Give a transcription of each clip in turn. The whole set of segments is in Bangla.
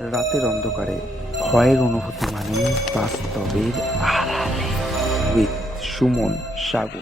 রাতের অন্ধকারে ভয়ের অনুভূতি মানে বাস্তবের with Suman Sagar.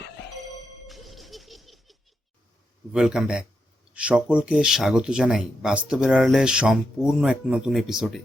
Welcome back. সকলকে স্বাগত জানাই বাস্তবের আড়ালে সম্পূর্ণ এক নতুন এপিসোডে।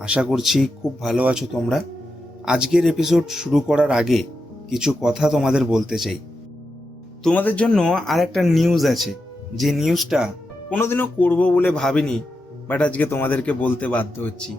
আশা করছি খুব ভালো আছো তোমরা। আজকের এপিসোড শুরু করার আগে কিছু কথা তোমাদের বলতে চাই। তোমাদের জন্য আর একটা নিউজ আছে। যে নিউজটা কোনোদিনও করব বলে ভাবিনি বাট আজকে তোমাদেরকে বলতে বাধ্য হচ্ছি।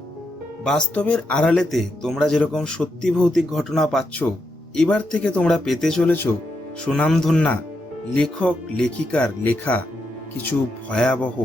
বাস্তবের আড়ালেতে তোমরা যেরকম সত্যি ভৌতিক ঘটনা পাচ্ছ, এবার থেকে তোমরা পেতে চলেছ সুনামধন্যা, লেখক, লেখিকার লেখা, কিছু ভয়াবহ,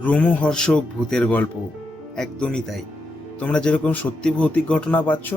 রোমহর্ষক ভূতের গল্প। একদমই তাই। তোমরা যেরকম সত্যি ভৌতিক ঘটনা পাচ্ছ,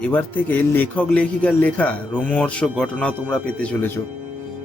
এবার থেকে লেখক, লেখিকার লেখা, রোমহর্ষক ঘটনাও তোমরা পেতে চলেছ।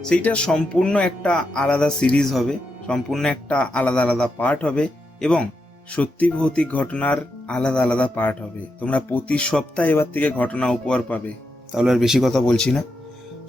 সেইটা সম্পূর্ণ একটা আলাদা সিরিজ হবে, সম্পূর্ণ একটা আলাদা আলাদা পার্ট হবে। এবং সত্যি ভৌতিক ঘটনার আলাদা আলাদা পার্ট হবে। তোমরা প্রতি সপ্তাহে এবার থেকে ঘটনা উপহার পাবে। তাহলে আর বেশি কথা বলছি না।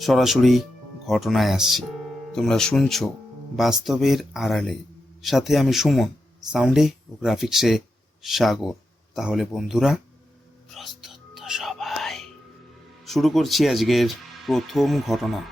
সরাসরি ঘটনায় আসছি। তোমরা শুনছো বাস্তবের আড়ালে। সাথে আমি সুমন সাউন্ডে ও গ্রাফিক্সে সাগর। তাহলে বন্ধুরা প্রস্তুত সবাই। শুরু করছি আজকের প্রথম ঘটনা।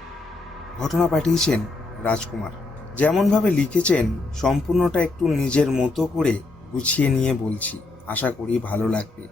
ঘটনা পাঠিয়েছেন রাজকুমার। যেমনভাবে লিখেছেন, সম্পূর্ণটা একটু নিজের মতো করে গুছিয়ে নিয়ে বলছি। আশা করি ভালো লাগবে।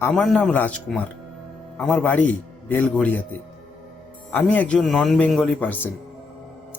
আমার নাম রাজকুমার। আমার বাড়ি বেলঘড়িয়াতে। আমি একজন নন বেঙ্গলি পার্সন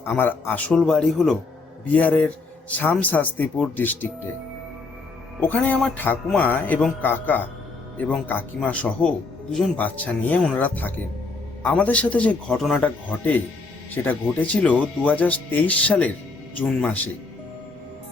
আমার আসল বাড়ি হলো বিহারের শামশাস্তিপুর ডিস্ট্রিক্টে ওখানে আমার ঠাকুমা এবং কাকা এবং কাকিমা সহ দুজন বাচ্চা নিয়ে ওনারা থাকেন। আমাদের সাথে যে ঘটনাটা ঘটে সেটা ঘটেছিল দু হাজার তেইশ সালের জুন মাসে।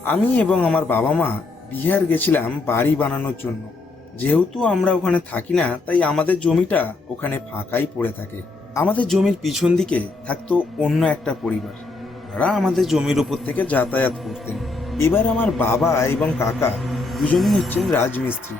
আমি এবং আমার বাবা মা বিহার গেছিলাম বাড়ি বানানোর জন্য। যেহেতু আমরা ওখানে থাকি না, তাই আমাদের জমিটা ওখানে ফাঁকাই পড়ে থাকে। আমাদের জমির পিছন দিকে থাকতো অন্য একটা পরিবার। তারা আমাদের জমির উপর থেকে যাতায়াত করতেন। এবার আমার বাবা এবং কাকা দুজনেই হচ্ছেন রাজমিস্ত্রি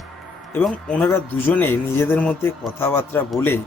এবং ওনারা দুজনে নিজেদের মধ্যে কথাবার্তা বলে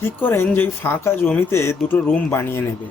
ঠিক করেন যে ফাঁকা জমিতে দুটো রুম বানিয়ে নেবে?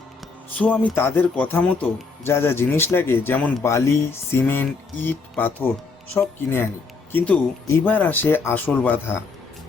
সো আমি তাদের কথা মতো যা যা জিনিস লাগে, যেমন বালি, সিমেন্ট, ইট, পাথর, সব কিনে আনি। কিন্তু এবার আসে আসল বাধা।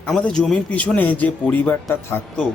আমাদের জমির পিছনে যে পরিবারটা থাকতো,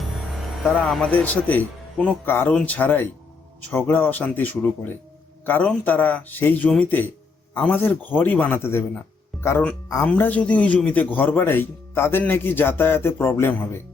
তারা আমাদের সাথে কোনো কারণ ছাড়াই ঝগড়া অশান্তি শুরু করে। কারণ তারা সেই জমিতে আমাদের ঘরই বানাতে দেবে না। কারণ আমরা যদি ওই জমিতে ঘর বাড়াই তাদের নাকি যাতায়াতে প্রবলেম হবে।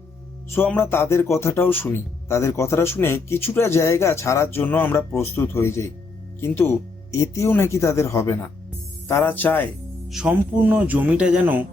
সো আমরা তাদের কথাটাও শুনি। তাদের কথাটা শুনে কিছুটা জায়গা ছাড়ার জন্য আমরা প্রস্তুত হয়ে যাই। কিন্তু এতেও নাকি তাদের হবে না। তারা চায় সম্পূর্ণ জমিটা যেন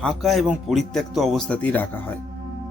ফাঁকা এবং পরিত্যক্ত অবস্থাতেই রাখা হয়।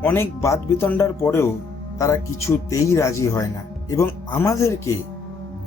অনেক বাদ বিতণ্ডার পরেও তারা কিছুতেই রাজি হয় না। এবং আমাদেরকে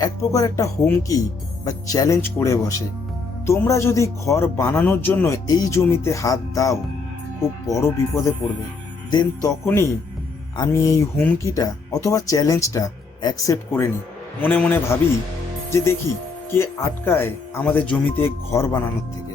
এক প্রকার একটা হুমকি বা চ্যালেঞ্জ করে বসে। তোমরা যদি ঘর বানানোর জন্য এই জমিতে হাত দাও, খুব বড় বিপদে পড়বে। দেন তখনই আমি এই হুমকিটা অথবা চ্যালেঞ্জটা অ্যাকসেপ্ট করে নিই। মনে মনে ভাবি যে দেখি কে আটকায় আমাদের জমিতে ঘর বানানোর থেকে।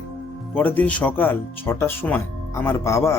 পরের দিন সকাল ছটার সময় আমার বাবা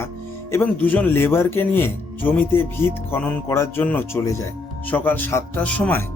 এবং দুজন লেবারকে নিয়ে জমিতে ভিত খনন করার জন্য চলে যায়। সকাল সাতটার সময়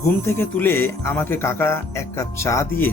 ঘুম থেকে তুলে আমাকে কাকা এক কাপ চা দিয়ে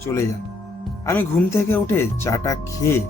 চলে যান। আমি ঘুম থেকে উঠে চাটা খেয়ে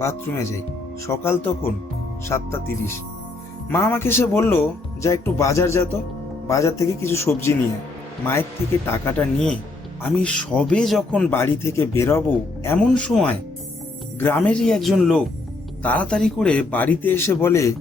বাথরুমে যাই। সকাল তখন সাতটা তিরিশ। মা আমাকে এসে বলল, যা একটু বাজার যা তো। বাজার থেকে কিছু সবজি নিয়ে মায়ের থেকে টাকাটা নিয়ে আমি সবে যখন বাড়ি থেকে বেরোবো এমন সময় গ্রামেরই একজন লোক তাড়াতাড়ি করে বাড়িতে এসে বলে,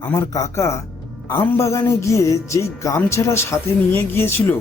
আমার কাকা আম বাগানে গিয়ে যেই গামছাটা সাথে নিয়ে গিয়েছিল,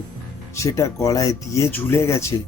সেটা গলায় দিয়ে ঝুলে গেছে।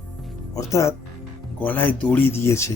অর্থাৎ গলায় দড়ি দিয়েছে।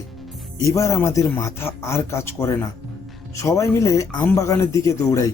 এবার আমাদের মাথা আর কাজ করে না। সবাই মিলে আম বাগানের দিকে দৌড়াই।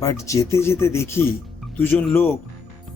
বাট যেতে যেতে দেখি দুজন লোক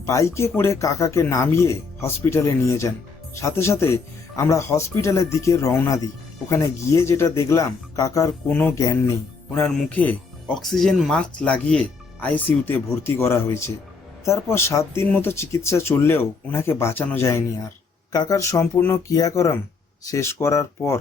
বাইকে করে কাকাকে নামিয়ে হসপিটালে নিয়ে যান। সাথে সাথে আমরা হসপিটালের দিকে রওনা দিই। ওখানে গিয়ে যেটা দেখলাম, কাকার কোনো জ্ঞান নেই। ওনার মুখে অক্সিজেন মাস্ক লাগিয়ে আইসিইউতে ভর্তি করা হয়েছে। তারপর সাত দিন মতো চিকিৎসা চললেও ওনাকে বাঁচানো যায়নি আর। কাকার সম্পূর্ণ ক্রিয়াকরম শেষ করার পর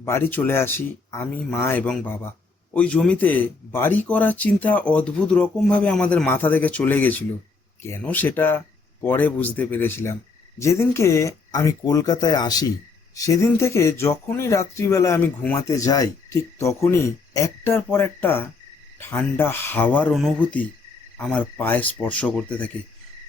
বাড়ি চলে আসি আমি, মা এবং বাবা। ওই জমিতে বাড়ি করার চিন্তা অদ্ভুত রকমভাবে আমাদের মাথা থেকে চলে গেছিল। কেন সেটা পরে বুঝতে পেরেছিলাম। যেদিনকে আমি কলকাতায় আসি, সেদিন থেকে যখনই রাত্রিবেলা আমি ঘুমাতে যাই, ঠিক তখনই একটার পর একটা ঠান্ডা হাওয়ার অনুভূতি আমার পায়ে স্পর্শ করতে থাকে।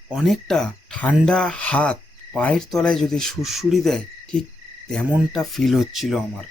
অনেকটা ঠান্ডা হাত পায়ের তলায় যদি সুরসুরি দেয়, ঠিক তেমনটা ফিল হচ্ছিল আমার।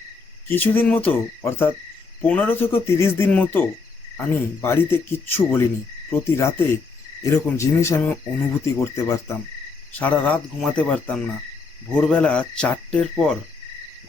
কিছুদিন মতো, অর্থাৎ পনেরো থেকে তিরিশ দিন মতো আমি বাড়িতে কিচ্ছু বলিনি। প্রতি রাতে এরকম জিনিস আমি অনুভূতি করতে পারতাম। সারা রাত ঘুমাতে পারতাম না। ভোরবেলা চারটের পর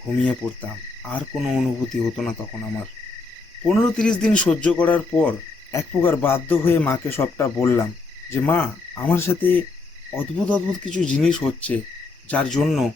ঘুমিয়ে পড়তাম। আর কোনো অনুভূতি হতো না তখন আমার। পনেরো তিরিশ দিন সহ্য করার পর এক প্রকার বাধ্য হয়ে মাকে সবটা বললাম যে, মা, আমার সাথে অদ্ভুত অদ্ভুত কিছু জিনিস হচ্ছে, যার জন্য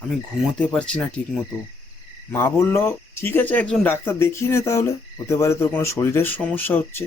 আমি ঘুমোতে পারছি না ঠিক মতো মা বলল ঠিক আছে, একজন ডাক্তার দেখিয়ে নে তাহলে। হতে পারে তোর কোনো শরীরের সমস্যা হচ্ছে।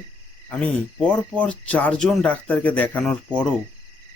আমি পর পর চারজন ডাক্তারকে দেখানোর পরও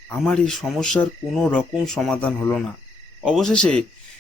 আমার এই সমস্যার কোনো রকম সমাধান হলো না। অবশেষে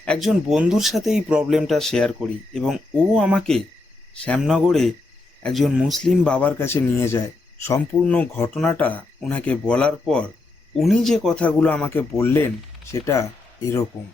একজন বন্ধুর সাথে এই প্রবলেমটা শেয়ার করি এবং ও আমাকে শ্যামনগরে একজন মুসলিম বাবার কাছে নিয়ে যায়। সম্পূর্ণ ঘটনাটা ওনাকে বলার পর উনি যে কথাগুলো আমাকে বললেন সেটা এরকম।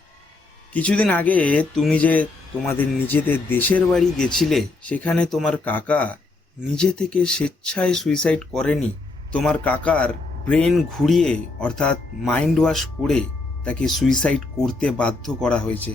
কিছুদিন আগে তুমি যে তোমাদের নিজেদের দেশের বাড়ি গেছিলে, সেখানে তোমার কাকা নিজে থেকে স্বেচ্ছায় সুইসাইড করেনি। তোমার কাকার ব্রেন ঘুরিয়ে, অর্থাৎ মাইন্ড ওয়াশ করে তাকে সুইসাইড করতে বাধ্য করা হয়েছে।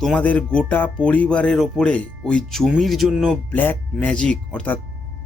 তোমাদের গোটা পরিবারের ওপরে ওই জমির জন্য ব্ল্যাক ম্যাজিক অর্থাৎ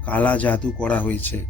কালা জাদু করা হয়েছে।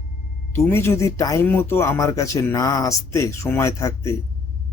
তুমি যদি টাইম মতো আমার কাছে না আসতে, সময় থাকতে,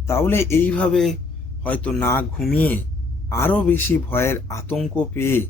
তাহলে এইভাবে হয়তো না ঘুমিয়ে আরও বেশি ভয়ের আতঙ্ক পেয়ে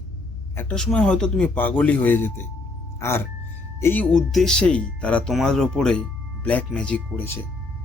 একটা সময় হয়তো তুমি পাগলই হয়ে যেতে। আর এই উদ্দেশ্যেই তারা তোমার ওপরে ব্ল্যাক ম্যাজিক করেছে।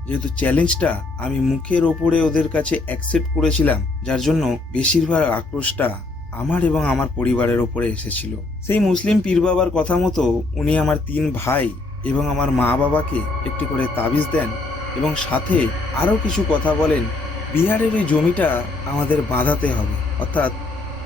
যেহেতু চ্যালেঞ্জটা আমি মুখের ওপরে ওদের কাছে অ্যাকসেপ্ট করেছিলাম, যার জন্য বেশিরভাগ আক্রোশটা আমার এবং আমার পরিবারের ওপরে এসেছিল। সেই মুসলিম পীর বাবার কথা মতো উনি আমার তিন ভাই এবং আমার মা বাবাকে একটি করে তাবিজ দেন এবং সাথে আরও কিছু কথা বলেন বিহারের ওই জমিটা আমাদের বাঁধাতে হবে, অর্থাৎ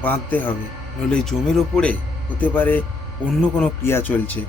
বাঁধতে হবে। নইলে জমির ওপরে হতে পারে অন্য কোনো ক্রিয়া চলছে।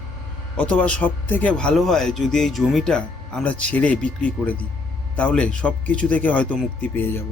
অথবা সব থেকে ভালো হয় যদি এই জমিটা আমরা ছেড়ে বিক্রি করে দিই, তাহলে সব কিছু থেকে হয়তো মুক্তি পেয়ে যাব।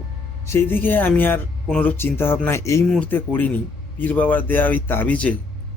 সেই দিকে আমি আর কোনোরূপ চিন্তাভাবনা এই মুহূর্তে করিনি। পীর বাবার দেয়া ওই তাবিজে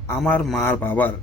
আমার মার বাবার,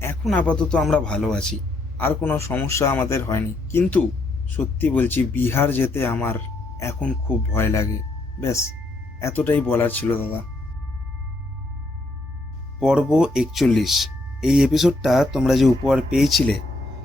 এখন আপাতত আমরা ভালো আছি। আর কোনো সমস্যা আমাদের হয়নি। কিন্তু সত্যি বলছি, বিহার যেতে আমার এখন খুব ভয় লাগে। ব্যাস, এতটাই বলার ছিল দাদা। পর্ব একচল্লিশ। এই এপিসোডটা তোমরা যে উপহার পেয়েছিলে,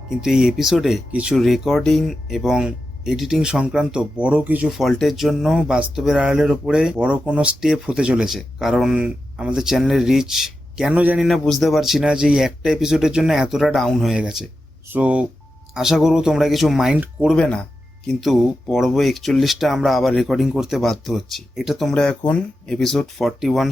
কিন্তু এই এপিসোডে কিছু রেকর্ডিং এবং এডিটিং সংক্রান্ত বড় কিছু ফল্টের জন্য বাস্তবের আড়ালের ওপরে বড় কোনো স্টেপ হতে চলেছে। কারণ আমাদের চ্যানেলের রিচ কেন জানি না বুঝতে পারছি না যে এই একটা এপিসোডের জন্য এতটা ডাউন হয়ে গেছে। সো আশা করব তোমরা কিছু মাইন্ড করবে না। কিন্তু পর্ব একচল্লিশটা আমরা আবার রেকর্ডিং করতে বাধ্য হচ্ছি। এটা তোমরা এখন এপিসোড ফর্টি ওয়ান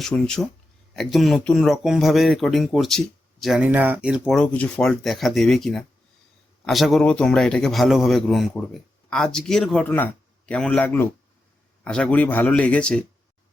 শুনছো। একদম নতুন রকমভাবে রেকর্ডিং করছি। জানি না এরপরেও কিছু ফল্ট দেখা দেবে কিনা। আশা করব তোমরা এটাকে ভালোভাবে গ্রহণ করবে। আজকের ঘটনা কেমন লাগল? আশা করি ভালো লেগেছে।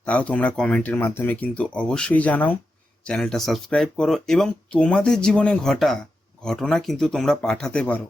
তাও তোমরা কমেন্টের মাধ্যমে কিন্তু অবশ্যই জানাও। চ্যানেলটা সাবস্ক্রাইব করো এবং তোমাদের জীবনে ঘটা ঘটনা কিন্তু তোমরা পাঠাতে পারো।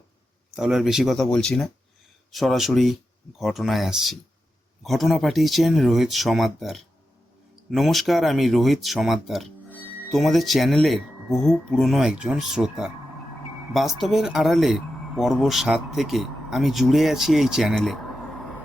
তাহলে আর বেশি কথা বলছি না। সরাসরি ঘটনায় আসছি। ঘটনা পাঠিয়েছেন রোহিত সমাদ্দার। নমস্কার, আমি রোহিত সমাদ্দার। তোমাদের চ্যানেলের বহু পুরনো একজন শ্রোতা। বাস্তবের আড়ালে পর্ব সাত থেকে আমি জুড়ে আছি এই চ্যানেলে।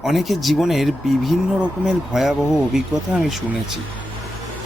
অনেকের জীবনের বিভিন্ন রকমের ভয়াবহ অভিজ্ঞতা আমি শুনেছি।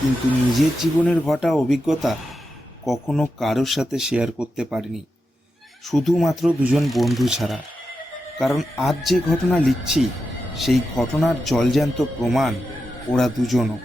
কিন্তু নিজের জীবনের ঘটা অভিজ্ঞতা কখনো কারোর সাথে শেয়ার করতে পারিনি। শুধুমাত্র দুজন বন্ধু ছাড়া। কারণ আজ যে ঘটনা লিখছি, সেই ঘটনার জলজ্যান্ত প্রমাণ ওরা দুজনও।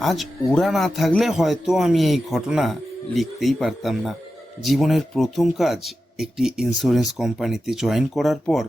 আজ ওরা না থাকলে হয়তো আমি এই ঘটনা লিখতেই পারতাম না। জীবনের প্রথম কাজ একটি ইন্স্যুরেন্স কোম্পানিতে জয়েন করার পর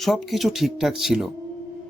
সব কিছু ঠিকঠাক ছিল।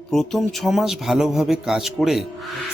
প্রথম ছ মাস ভালোভাবে কাজ করে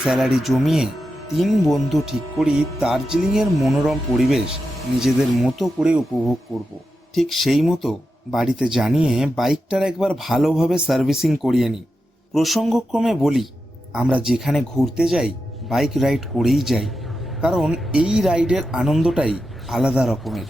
স্যালারি জমিয়ে তিন বন্ধু ঠিক করি দার্জিলিংয়ের মনোরম পরিবেশ নিজেদের মতো করে উপভোগ করব। ঠিক সেই মতো বাড়িতে জানিয়ে বাইকটার একবার ভালোভাবে সার্ভিসিং করিয়ে নিই। প্রসঙ্গক্রমে বলি, আমরা যেখানে ঘুরতে যাই, বাইক রাইড করেই যাই, কারণ এই রাইডের আনন্দটাই আলাদা রকমের।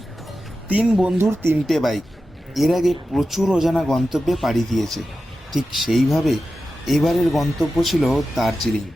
তিন বন্ধুর তিনটে বাইক, এর আগে প্রচুর অজানা গন্তব্যে পাড়ি দিয়েছে, ঠিক সেইভাবে এবারের গন্তব্য ছিল দার্জিলিং।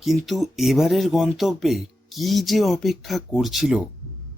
কিন্তু এবারের গন্তব্যে কি যে অপেক্ষা করছিল,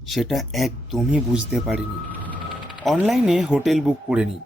সেটা একদমই বুঝতে পারিনি। অনলাইনে হোটেল বুক করে নিই।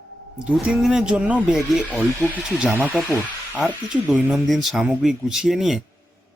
দু তিন দিনের জন্য ব্যাগে অল্প কিছু জামা কাপড় আর কিছু দৈনন্দিন সামগ্রী গুছিয়ে নিয়ে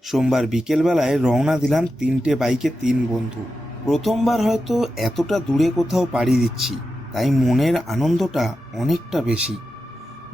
সোমবার বিকেলবেলায় রওনা দিলাম তিনটে বাইকে তিন বন্ধু। প্রথমবার হয়তো এতটা দূরে কোথাও পাড়ি দিচ্ছি, তাই মনের আনন্দটা অনেকটা বেশি।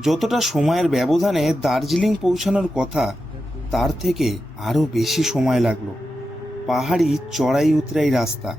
যতটা সময়ের ব্যবধানে দার্জিলিং পৌঁছানোর কথা, তার থেকে আরও বেশি সময় লাগল। পাহাড়ি চড়াই উতরাই রাস্তা।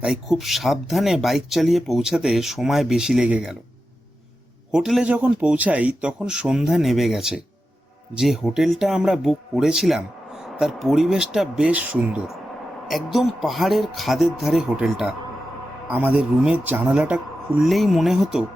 তাই খুব সাবধানে বাইক চালিয়ে পৌঁছাতে সময় বেশি লেগে গেল। হোটেলে যখন পৌঁছাই, তখন সন্ধ্যা নেমে গেছে। যে হোটেলটা আমরা বুক করেছিলাম, তার পরিবেশটা বেশ সুন্দর। একদম পাহাড়ের খাদের ধারে হোটেলটা। আমাদের রুমের জানালাটা খুললেই মনে হতো,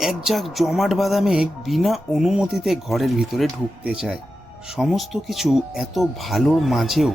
এক ঝাঁক জমাট বাদামে বিনা অনুমতিতে ঘরের ভিতরে ঢুকতে চায়। সমস্ত কিছু এত ভালোর মাঝেও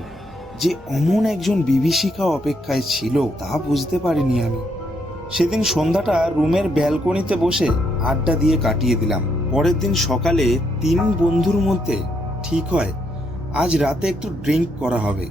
যে অমন একজন বিভীষিকা অপেক্ষায় ছিল, তা বুঝতে পারিনি আমি। সেদিন সন্ধ্যাটা রুমের ব্যালকনিতে বসে আড্ডা দিয়ে কাটিয়ে দিলাম। পরের দিন সকালে তিন বন্ধুর মধ্যে ঠিক হয়, আজ রাতে একটু ড্রিঙ্ক করা হবে।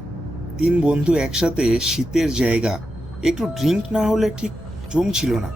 তিন বন্ধু একসাথে শীতের জায়গা, একটু ড্রিঙ্ক না হলে ঠিক জমছিল না।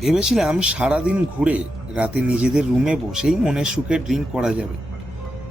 ভেবেছিলাম সারাদিন ঘুরে রাতে নিজেদের রুমে বসেই মনের সুখে ড্রিঙ্ক করা যাবে।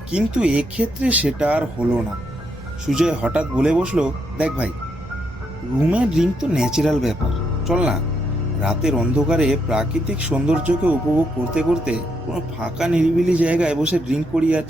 কিন্তু এক্ষেত্রে সেটা আর হলো না। সুজয় হঠাৎ বলে বসল, দেখ ভাই রুমে ড্রিঙ্ক তো ন্যাচারাল ব্যাপার। চল না, রাতের অন্ধকারে প্রাকৃতিক সৌন্দর্যকে উপভোগ করতে করতে কোনো ফাঁকা নিরিবিলি জায়গায় বসে ড্রিঙ্ক করি আজ।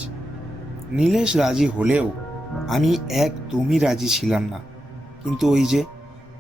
নীলেশ রাজি হলেও আমি একদমই রাজি ছিলাম না। কিন্তু ওই যে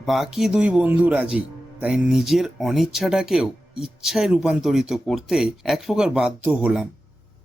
বাকি দুই বন্ধু রাজি, তাই নিজের অনিচ্ছাটাকেও ইচ্ছায় রূপান্তরিত করতে এক প্রকার বাধ্য হলাম।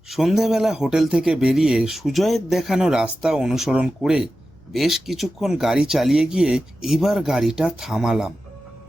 সন্ধেবেলা হোটেল থেকে বেরিয়ে সুজয়ের দেখানো রাস্তা অনুসরণ করে বেশ কিছুক্ষণ গাড়ি চালিয়ে গিয়ে এবার গাড়িটা থামালাম।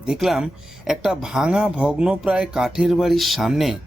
দেখলাম একটা ভাঙা ভগ্নপ্রায় কাঠের বাড়ির সামনে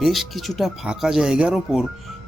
বেশ কিছুটা ফাঁকা জায়গার ওপর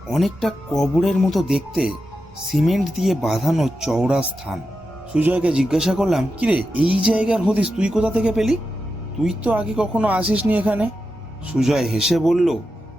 অনেকটা কবরের মতো দেখতে সিমেন্ট দিয়ে বাঁধানো চওড়া স্থান। সুজয়কে জিজ্ঞাসা করলাম, কিরে, এই জায়গার হদিস, তুই কোথা থেকে পেলি? তুই তো আগে কখনো আসিসনি এখানে? সুজয় হেসে বলল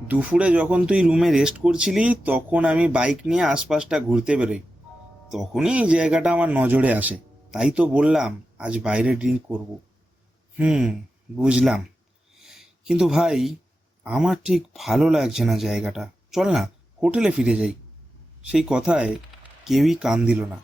দুপুরে যখন তুই রুমে রেস্ট করছিলি, তখন আমি বাইক নিয়ে আশপাশটা ঘুরতে বেরোই। তখনই এই জায়গাটা আমার নজরে আসে। তাই তো বললাম, আজ বাইরে ড্রিঙ্ক করব। হুম, বুঝলাম। কিন্তু ভাই, আমার ঠিক ভালো লাগছে না জায়গাটা। চল না, হোটেলে ফিরে যাই। সেই কথায় কেউই কান দিল না।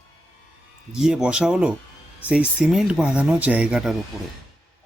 গিয়ে বসা হলো সেই সিমেন্ট বাঁধানো জায়গাটার উপরে।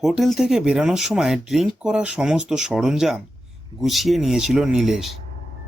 হোটেল থেকে বেরানোর সময় ড্রিঙ্ক করার সমস্ত সরঞ্জাম গুছিয়ে নিয়েছিল নীলেশ।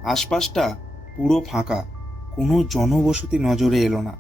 আশপাশটা পুরো ফাঁকা, কোনো জনবসতি নজরে এলো না।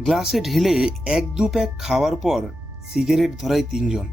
গ্লাসে ঢেলে এক দু প্যাক খাওয়ার পর সিগারেট ধরাই তিনজন।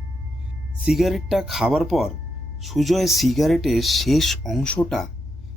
সিগারেটটা খাওয়ার পর সুজয় সিগারেটের শেষ অংশটা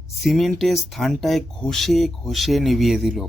সিমেন্টের স্থানটায় ঘষে ঘষে নিভিয়ে দিল।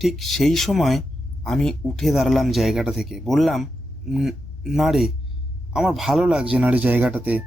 ঠিক সেই সময় আমি উঠে দাঁড়ালাম জায়গাটা থেকে। বললাম "ন- না রে, আমার ভালো লাগছে না রে জায়গাটাতে।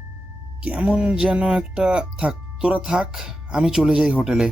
কেমন যেন একটা থাক, তোরা থাক, আমি চলে যাই হোটেলে।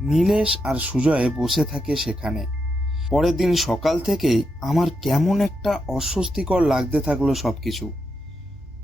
নীলেশ আর সুজয় বসে থাকে সেখানে। পরের দিন সকাল থেকেই আমার কেমন একটা অস্বস্তিকর লাগতে থাকল সব কিছু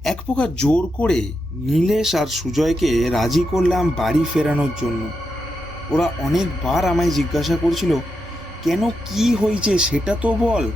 এক প্রকার জোর করে নীলেশ আর সুজয়কে রাজি করলাম বাড়ি ফেরানোর জন্য। ওরা অনেকবার আমায় জিজ্ঞাসা করছিল, কেন কি হয়েছে সেটা তো বল?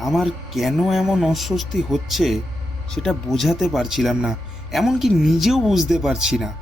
আমার কেন এমন অস্বস্তি হচ্ছে সেটা বোঝাতে পারছিলাম না। এমনকি নিজেও বুঝতে পারছি না।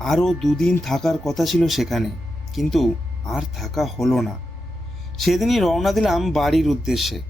আরও দুদিন থাকার কথা ছিল সেখানে, কিন্তু আর থাকা হলো না। সেদিনই রওনা দিলাম বাড়ির উদ্দেশ্যে।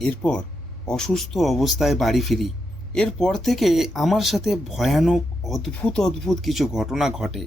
এরপর অসুস্থ অবস্থায় বাড়ি ফিরি। এরপর থেকে আমার সাথে ভয়ানক, অদ্ভুত অদ্ভুত কিছু ঘটনা ঘটে,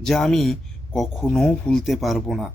যা আমি কখনো ভুলতে পারব না।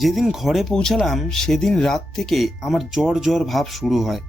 যেদিন ঘরে পৌঁছালাম, সেদিন রাত থেকে আমার জ্বর জ্বর ভাব শুরু হয়।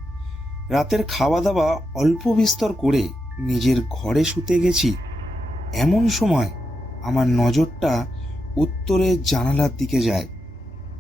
রাতের খাওয়া দাওয়া অল্প বিস্তর করে নিজের ঘরে শুতে গেছি, এমন সময় আমার নজরটা উত্তরের জানালার দিকে যায়।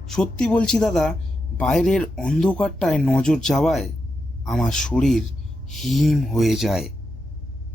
সত্যি বলছি দাদা, বাইরের অন্ধকারটায় নজর যাওয়ায় আমার শরীর হিম হয়ে যায়।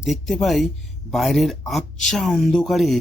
দেখতে পাই বাইরের আবছা অন্ধকারে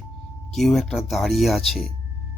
কেউ একটা দাঁড়িয়ে আছে।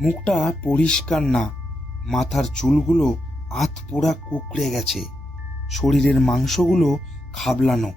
মুখটা পরিষ্কার না, মাথার চুলগুলো আত পোড়া কুকড়ে গেছে। শরীরের মাংসগুলো খাবলানো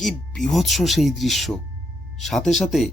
কি বিভৎস সেই দৃশ্য। সাথে সাথে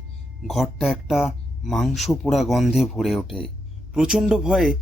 ঘরটা একটা মাংস পোড়া গন্ধে ভরে ওঠে। প্রচণ্ড ভয়ে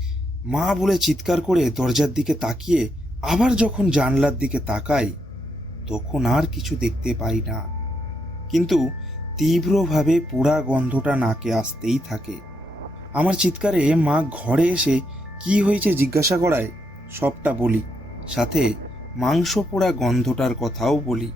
মা বলে চিৎকার করে দরজার দিকে তাকিয়ে আবার যখন জানলার দিকে তাকাই, তখন আর কিছু দেখতে পাই না। কিন্তু তীব্রভাবে পোড়া গন্ধটা নাকে আসতেই থাকে। আমার চিৎকারে মা ঘরে এসে কি হয়েছে জিজ্ঞাসা করায় সবটা বলি, সাথে মাংস পোড়া গন্ধটার কথাও বলি।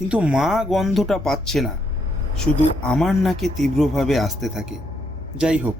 কিন্তু মা গন্ধটা পাচ্ছে না। শুধু আমার নাকে তীব্রভাবে আসতে থাকে। যাই হোক,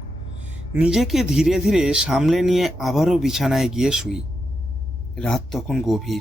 নিজেকে ধীরে ধীরে সামলে নিয়ে আবারও বিছানায় গিয়ে শুই। রাত তখন গভীর।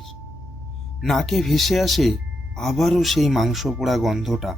নাকে ভেসে আসে আবারও সেই মাংস পোড়া গন্ধটা।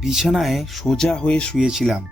বিছানায় সোজা হয়ে শুয়েছিলাম।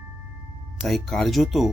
তাই কার্যত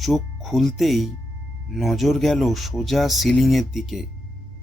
চোখ খুলতেই নজর গেল সোজা সিলিংয়ের দিকে।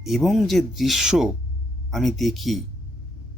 এবং যে দৃশ্য আমি দেখি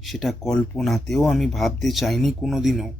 সেটা কল্পনাতেও আমি ভাবতে চাইনি কোনোদিনও।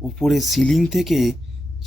উপরে সিলিং থেকে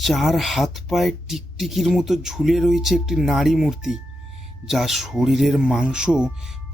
চার হাত পায়ে টিকটিকির মতো ঝুলে রয়েছে একটি নারী মূর্তি, যা শরীরের মাংস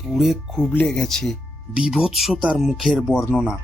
পুড়ে খুবলে গেছে। বিভৎস তার মুখের বর্ণনা।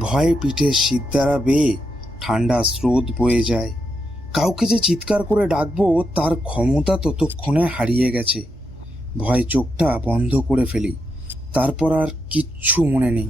ভয়ে পিঠে সিদ্ধারা বেয়ে ঠান্ডা স্রোত বয়ে যায়। কাউকে যে চিৎকার করে ডাকবো, তার ক্ষমতা ততক্ষণে হারিয়ে গেছে। ভয় চোখটা বন্ধ করে ফেলি। তারপর আর কিচ্ছু মনে নেই।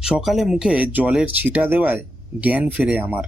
সকালে মুখে জলের ছিটা দেওয়ায় জ্ঞান ফেরে আমার।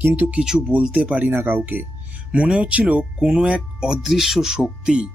কিন্তু কিছু বলতে পারি না কাউকে। মনে হচ্ছিল কোনো এক অদৃশ্য শক্তি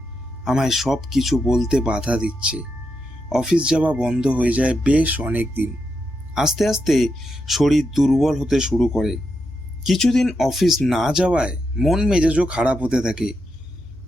আমায় সব কিছু বলতে বাধা দিচ্ছে। অফিস যাওয়া বন্ধ হয়ে যায় বেশ অনেক দিন আস্তে আস্তে শরীর দুর্বল হতে শুরু করে। কিছুদিন অফিস না যাওয়ায় মন মেজাজও খারাপ হতে থাকে।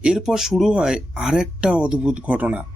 এরপর শুরু হয় আর একটা অদ্ভুত ঘটনা।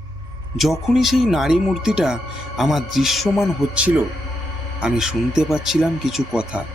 যখনই সেই নারী মূর্তিটা আমার দৃশ্যমান হচ্ছিল, আমি শুনতে পাচ্ছিলাম কিছু কথা।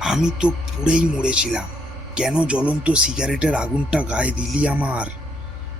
আমি তো পুড়েই মরেছিলাম। কেন জ্বলন্ত সিগারেটের আগুনটা গায়ে দিলি আমার?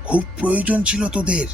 খুব প্রয়োজন ছিল তোদের।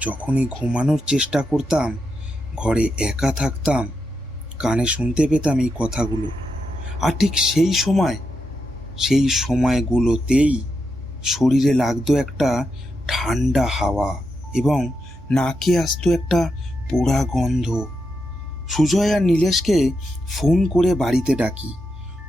যখনই ঘুমানোর চেষ্টা করতাম, ঘরে একা থাকতাম, কানে শুনতে পেতাম এই কথাগুলো। আর ঠিক সেই সময়, সেই সময়গুলোতেই শরীরে লাগতো একটা ঠান্ডা হাওয়া। এবং নাকে আসতো একটা পোড়া গন্ধ। সুজয় আর নীলেশকে ফোন করে বাড়িতে ডাকি।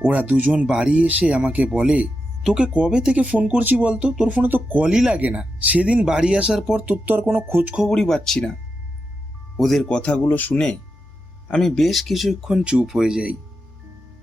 ওরা দুজন বাড়ি এসে আমাকে বলে, তোকে কবে থেকে ফোন করছি বলতো? তোর ফোনে তো কলই লাগে না। সেদিন বাড়ি আসার পর তোর তো আর কোনো খোঁজ খবরই পাচ্ছি না। ওদের কথাগুলো শুনে আমি বেশ কিছুক্ষণ চুপ হয়ে যাই।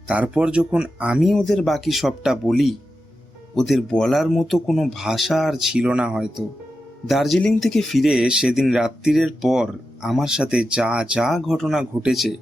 তারপর যখন আমি ওদের বাকি সবটা বলি, ওদের বলার মতো কোনো ভাষা আর ছিল না হয়তো। দার্জিলিং থেকে ফিরে সেদিন রাত্রিরের পর আমার সাথে যা যা ঘটনা ঘটেছে,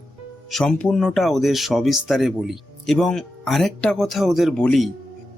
সম্পূর্ণটা ওদের সবিস্তারে বলি এবং আরেকটা কথা ওদের বলি,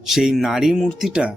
সেই নারী মূর্তিটা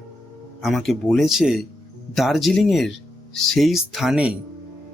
আমাকে বলেছে দার্জিলিংয়ের সেই স্থানে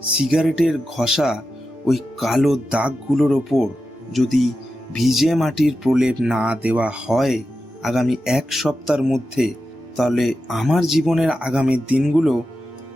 সিগারেটের ঘষা ওই কালো দাগগুলোর ওপর যদি ভিজে মাটির প্রলেপ না দেওয়া হয় আগামী এক সপ্তাহের মধ্যে, তাহলে আমার জীবনের আগামী দিনগুলো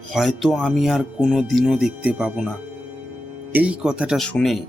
হয়তো আমি আর কোনো দিনও দেখতে পাবো না। এই কথাটা শুনে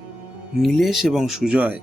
নীলেশ এবং সুজয়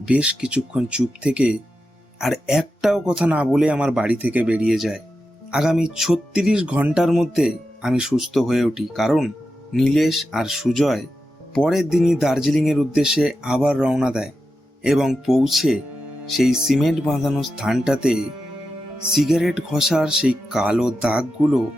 বেশ কিছুক্ষণ চুপ থেকে আর একটাও কথা না বলে আমার বাড়ি থেকে বেরিয়ে যায়। আগামী ছত্রিশ ঘণ্টার মধ্যে আমি সুস্থ হয়ে উঠি কারণ নীলেশ আর সুজয় পরের দিনই দার্জিলিংয়ের উদ্দেশ্যে আবার রওনা দেয় এবং পৌঁছে সেই সিমেন্ট বাঁধানো স্থানটাতে সিগারেট ঘষার সেই কালো দাগগুলো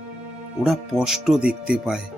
ওরা স্পষ্ট দেখতে পায়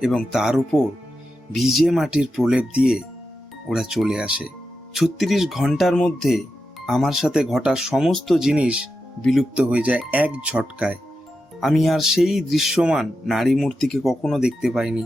এবং তার উপর ভিজে মাটির প্রলেপ দিয়ে ওরা চলে আসে। ছত্রিশ ঘণ্টার মধ্যে আমার সাথে ঘটা সমস্ত জিনিস বিলুপ্ত হয়ে যায় এক ঝটকায়। আমি আর সেই দৃশ্যমান নারী মূর্তিকে কখনো দেখতে পাইনি।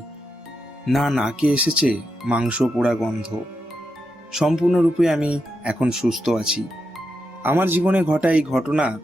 না নাকে এসেছে মাংস পোড়া গন্ধ। সম্পূর্ণরূপে আমি এখন সুস্থ আছি। আমার জীবনে ঘটা এই ঘটনা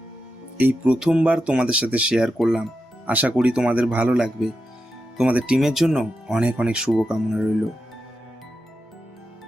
এই প্রথমবার তোমাদের সাথে শেয়ার করলাম। আশা করি তোমাদের ভালো লাগবে। তোমাদের টিমের জন্য অনেক অনেক শুভকামনা রইল।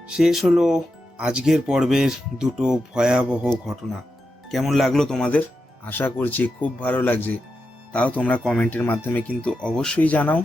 শেষ হলো আজকের পর্বের দুটো ভয়াবহ ঘটনা। কেমন লাগল তোমাদের? আশা করছি খুব ভালো লাগছে। তাও তোমরা কমেন্টের মাধ্যমে কিন্তু অবশ্যই জানাও।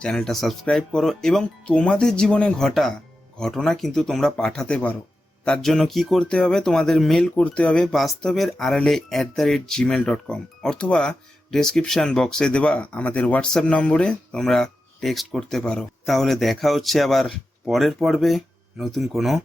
চ্যানেলটা সাবস্ক্রাইব করো এবং তোমাদের জীবনে ঘটা ঘটনা কিন্তু তোমরা পাঠাতে পারো। তার জন্য কি করতে হবে? তোমাদের মেল করতে হবে বাস্তবের আড়ালে at the rate Gmail dot com অথবা ডেসক্রিপশন বক্সে দেওয়া আমাদের হোয়াটসঅ্যাপ নম্বরে তোমরা টেক্সট করতে পারো। তাহলে দেখা হচ্ছে আবার পরের পর্বে নতুন কোনো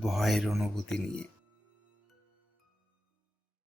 ভয়ের অনুভূতি নিয়ে।